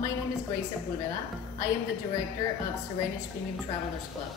my name is Grace Sepulveda. I am the director of Sirenis Premium Travelers Club.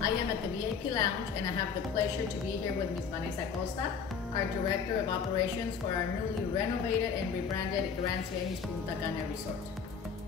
I am at the VIP Lounge and I have the pleasure to be here with Ms. Vanessa Costa, our Director of Operations for our newly renovated and rebranded Grand Sirenis Punta Cana Resort.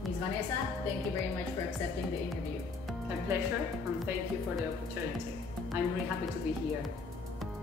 Ms. Vanessa, thank you very much for accepting the interview. My pleasure, and thank you for the opportunity. I'm very happy to be here.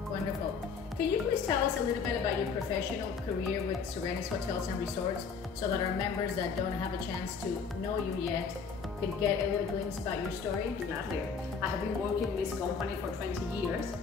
Wonderful. Can you please tell us a little bit about your professional career with Sirenis Hotels and Resorts so that our members that don't have a chance to know you yet could get a little glimpse about your story? Gladly. I have been working in this company for 20 years.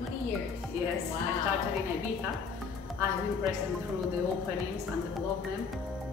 20 years. Yes, Wow. I started in Ibiza. I have been present through the openings and development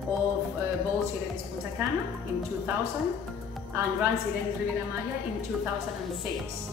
of uh, both Sirenis Punta Cana in 2000 and Grand Sirenis Riviera Maya in 2006.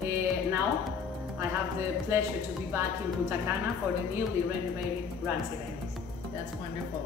Uh, now, I have the pleasure to be back in Punta Cana for the newly renovated Grand Sirenis. That's wonderful.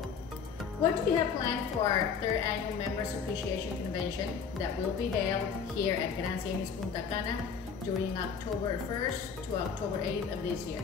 What do you have planned for our third annual Members Appreciation Convention that will be held here at Gran Sirenis Punta Cana during October 1st to October 8th of this year?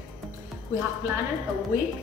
We have planned a week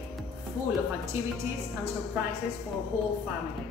full of activities and surprises for whole family.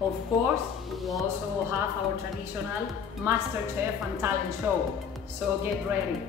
Of course, we also have our traditional Master Chef and talent show, so get ready.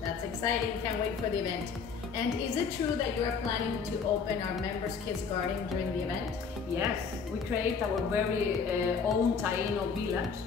That's exciting. Can't wait for the event. And is it true that you are planning to open our Members Kids Garden during the event? Yes, we create our very uh, own Taino village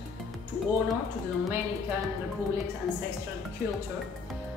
to honor to the Dominican Republic's ancestral culture.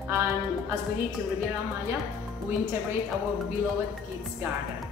And as we did in Riviera Maya, we integrate our beloved kids garden.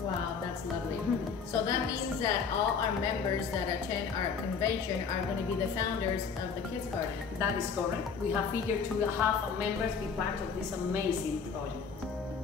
Wow, that's lovely. So that means that all our members that attend our convention are going to be the founders of the Kids Garden. That is correct. We have figured to have our members be part of this amazing project.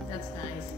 That's nice.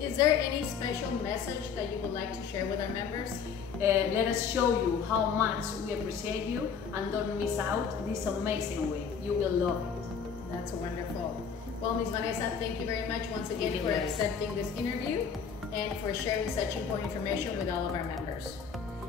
Is there any special message that you would like to share with our members? Uh, let us show you how much we appreciate you and don't miss out this amazing week. You will love it. That's wonderful. Well, Ms. Vanessa, thank you very much once again for accepting this interview and for sharing such important information with all of our members.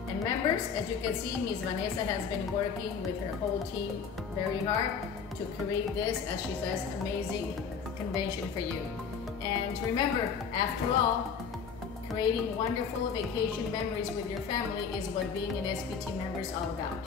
And members, as you can see, Ms. Vanessa has been working with her whole team very hard to create this, as she says, amazing convention for you. And remember, after all, creating wonderful vacation memories with your family is what being an SPT member is all about.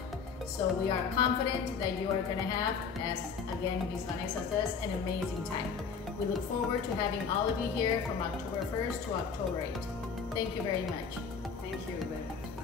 So we are confident that you are going to have, as again Ms. Vanessa says, an amazing time. We look forward to having all of you here from October 1st to October 8th. Thank you very much. Thank you very much.